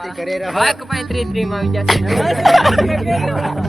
વિનંતી કરે રહ્યો વાક પાંચ ત્રીસ ત્રીસમાં આવી જશે.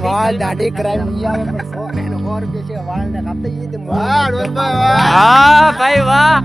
વાળ દાઢી કરાવી નહીં આવે પણ છોકરાને સો રૂપિયા છે વાળને કાપતા ઈ તો વાહ હા ભાઈ વાહ.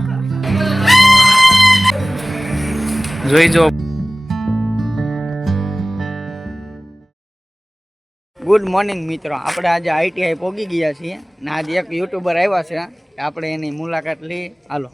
જોઈ જો. ગુડ મોર્નિંગ મિત્રો. આપણે આજે આઈટીઆઈ પોગી ગયા છીએ ને આજે એક યુટ્યુબર આવ્યા છે. આપણે એની મુલાકાત લઈ હાલો.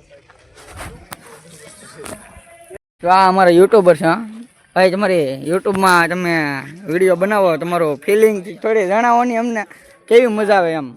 તો આ અમારા યુટ્યુબર છે હા. ભાઈ તમારી યુટ્યુબમાં તમે વીડિયો બનાવો તમારો ફિલિંગ થોડી જણાવો ને અમને. કેવી મજા આવે એમ?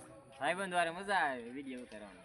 ભાઈબંધ વારે મજા આવે વીડિયો ઉતારવાની.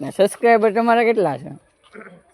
ને સબસ્ક્રાઇબર તમારા કેટલા છે?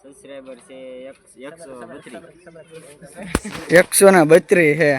સબસ્ક્રાઇબર છે એકસો ને બત્રીસ છે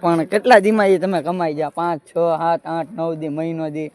પણ કેટલા ધીમા તમે કમાઈ ગયા? પાંચ છ સાત આઠ નવ દી મહિનો દી.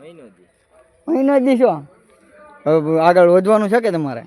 મહિનો દી. મહિનો દી છો હવે આગળ વધવાનું છે કે તમારે?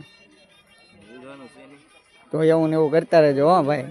તો એવું ને એવું કરતા રહેજો હો ભાઈ.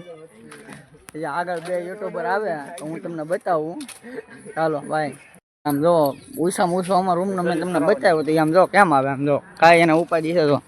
આગળ બે યુટ્યુબર આવે તો હું તમને બતાવું. ચાલો ભાઈ. આમ જો ઓછામાં ઓછો અમારા રૂમનો મેં તમને બતાવ્યો તો આમ જો કેમ આવે આમ જો. કાંઈ એને ઉપાધિ છે આમ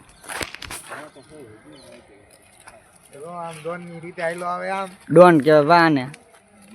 ડોન કહેવાય વાને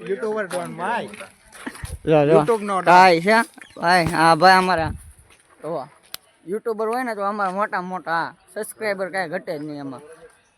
યુટ્યુબર ડોન ભાઈ. જો જો. કાંઈ છે? ભાઈ હા ભાઈ અમારા તો યુટ્યુબર હોય ને તો અમારા મોટા મોટા સબસ્ક્રાઈબર કાંઈ ઘટે જ નહીં એમાં.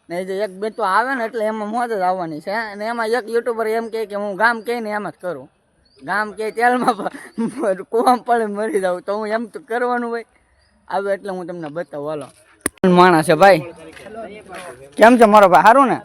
ને જે એક બે તો આવે ને એટલે એમાં મોજ જ આવવાની છે અને એમાં એક યુટ્યુબર એમ કહે કે હું ગામ કહે ને એમ જ કરું. ગામ કહે તેલમાં કૂવામાં પડે મરી જાઉં, તો હું એમ તો કરવાનું હોય. આવે એટલે હું તમને બતાવું, હાલો. માણસ છે ભાઈ? કેમ છે મારો ભાઈ? સારું ને?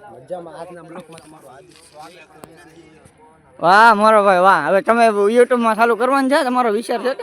વાહ, મારો ભાઈ, વાહ. હવે તમે યુટ્યુબમાં ચાલુ કરવાનું છે? તમારો વિચાર છે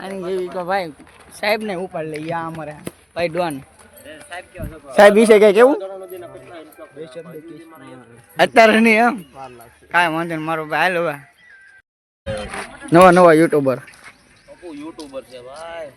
આની જેવી તો ભાઈ સાહેબ ને ઉપાડ લઈ આ અમારે. ભાઈ ડોન. સાહેબ સાહેબ વિશે કઈ કેવું? અત્યારે નહીં એમ? કાંઈ વાંધો નહીં મારો ભાઈ હાલ હવે નવા નવા યુટ્યુબર. યુટ્યુબર છે ભાઈ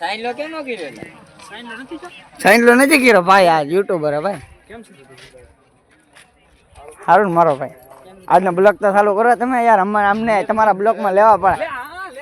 સાઈન લો કેમ નો નથી કર્યો ભાઈ આ યુટ્યુબર ભાઈ. સારું ને મારો ભાઈ. આજનો બ્લોક તો ચાલુ કરો તમે યાર અમને અમને તમારા બ્લોકમાં લેવા પડે.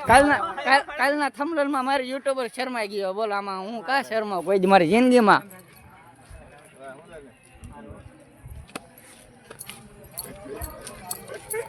કાલના કાલ- કાલના થંબનેલમાં મારે યુટ્યુબર શરમાઈ ગયો. બોલો આમાં હું કા શરમાવ કોઈ જ મારી જિંદગીમાં.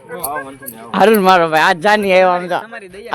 ને મારો ભાઈ આજ જાની આવ્યો આમ તો.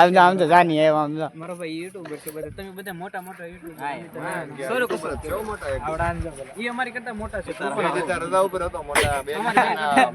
આમ તો આમ તો જાની આવ્યો આમ તો. મારો ભાઈ યુટ્યુબર છે બધા. તમે બધા મોટા મોટા યુટ્યુબર સોરું કપૂર એ અમારી કરતા મોટા છે રજા ઉપર હતો મોટા બે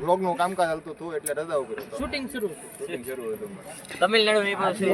બ્લોગનું કામકાજ હાલતું હતું એટલે રજા ઉપર હતો. શૂટિંગ શરૂ. શૂટિંગ શરૂ હતું. તમિલનાડુ ની પાસે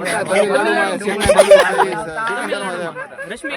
રશ્મિ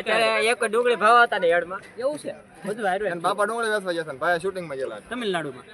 એક ડુંગળી ભાવ હતા ને યાર્ડમાં એવું છે? બધું હાર્યું બાપા ડુંગળી વેચવા જશે ને ભાઈ શૂટિંગમાં ગયેલા તમિલનાડુમાં.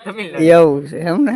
એવું છે એમ ને?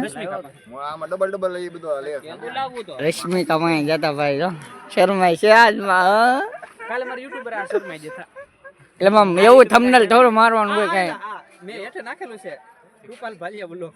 આમાં ડબલ ડબલ એ બધું લે છે. બોલાવવું તો. રશ્મિ કમાઈ જતા ભાઈ જો શરમાય છે આજમાં કાલે મારા યુટ્યુબર આ શર્માઈ જતા એટલે આમ એવું થંબનેલ થોડું મારવાનું હોય કઈ. મેં હેઠે નાખેલું છે. રૂપાલ ભાલિયા બોલો.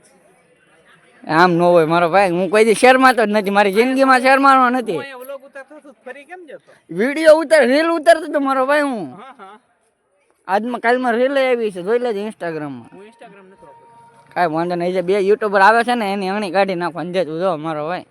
આમ ન હોય મારો ભાઈ. હું કોઈ દી શેરમાં તો જ નથી. મારી જિંદગીમાં મારવા નથી. ફરી કેમ જતો? વીડિયો ઉતાર રીલ ઉતારતો તો મારો ભાઈ હું. હા હા. આજમાં કાલમાં રીલ આવી છે જોઈ લેજે ઇન્સ્ટાગ્રામમાં હું ઇન્સ્ટાગ્રામ નથી વાપરતો. કાંઈ વાંધો નહીં જે બે યુટ્યુબર આવે છે ને એની અણી કાઢી નાખો અંજે તું જો મારો ભાઈ.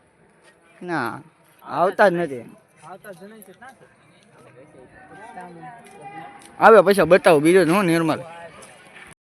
ના આવતા જ નથી. આવતા જણાય છે આવે પછી બતાવું બીજું શું નિર્મલ.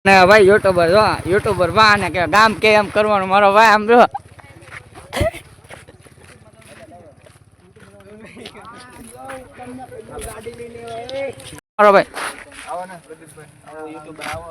ને ભાઈ યુટ્યુબર જો યુટ્યુબર વા ને કે ગામ કે એમ કરવાનું મારો ભાઈ આમ જો. મારો ભાઈ આવો ને પ્રદીપભાઈ આવો યુટ્યુબર આવો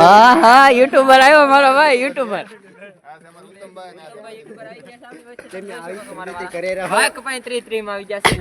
હા હા યુટ્યુબર આવ્યો મારો ભાઈ યુટ્યુબર આ છે અમારા ઉત્તમભાઈ ને આ છે વિનંતી કરી રહ્યો વાક પાંચ ત્રીસ ત્રીસમાં આવી જશે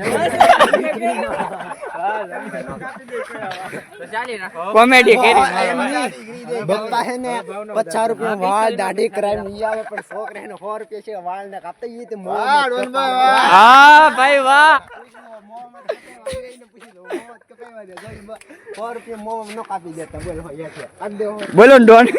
તો ચાલી રાખો કોમેડી કરી બપ્પા હે ને પચાસ રૂપિયા વાળ દાઢી કરાવી નહીં આવે પણ છોકરાને સો રૂપિયા છે વાળ ને કાપતા ઈ તો મોં હા ભાઈ વાહ બોલો ને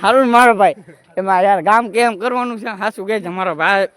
સારું મારો ભાઈ. એમાં યાર ગામ કેમ કરવાનું છે? હાસું કે છે મારો ભાઈ.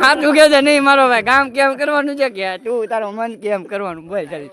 હાસુ કે છે નહીં મારો ભાઈ. ગામ કેમ કરવાનું છે કે તું તારો મન કેમ કરવાનું? બોલ ચાલી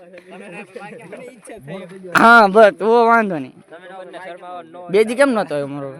હા, બસ, તો વાંધો નહીં. બેજી કેમ નતો મારો મારો?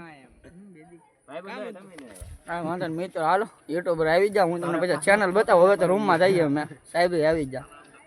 હા, વાંધો નહીં, મિત્રો, હાલો યુટ્યુબર આવી જાઉં હું તમને પછી ચેનલ બતાવું. હવે તો રૂમમાં જઈએ અમે. સાહેબ આવી જા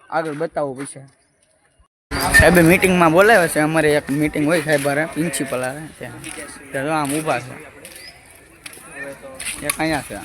આગળ બતાવું પછી. સાહેબે મિટિંગમાં બોલાવે છે. અમારે એક મીટિંગ હોય સાહેબ અરે પ્રિન્સિપલ હારે, ત્યાં. આમ ઊભા છે. એક અહીંયા છે.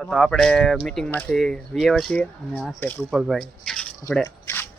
તો આપણે મીટિંગમાંથી વિયેવા છીએ અને આ છે કૃપલભાઈ. આપણે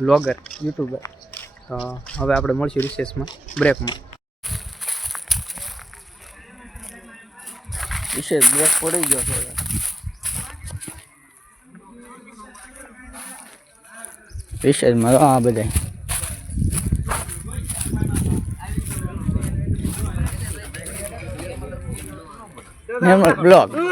બ્લોગર યુટ્યુબર હવે આપણે મળશું રિસેસમાં બ્રેકમાં. રિસેસ બ્રેક પડી ગયો છે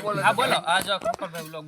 વિશેષમાં બોલો. આ બધા બ્લોગ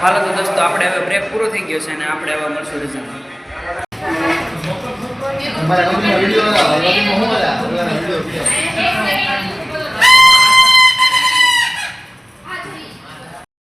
હાલો તો દોસ્તો આપણે હવે બ્રેક પૂરો થઈ ગયો છે અને આપણે હવે મળશું રિઝલ્ટ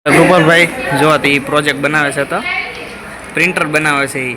ગોપાલભાઈ જોવા તો એ પ્રોજેક્ટ બનાવે છે તો. પ્રિન્ટર બનાવે છે એ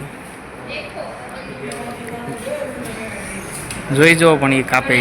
જોઈ જુઓ પણ એ કાપે.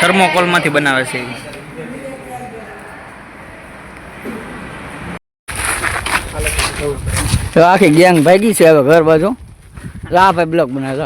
થર્મોકોલમાંથી બનાવે છે તો આખી ગેંગ ભાગી છે હવે ઘર બાજુ. લા ભાઈ બ્લોક બનાવે.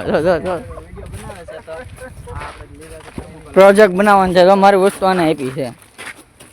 પ્રોજેક્ટ બનાવવાનું છે. તો મારી વસ્તુ આને આપી છે.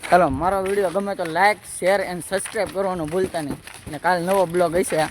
ચાલો, મારો વીડિયો ગમે તો લાઇક શેર એન્ડ સબસ્ક્રાઈબ કરવાનું ભૂલતા નહીં. અને કાલે નવો બ્લોગ હશે.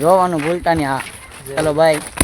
જોવાનું ભૂલતા નહીં. હા. ચાલો બાય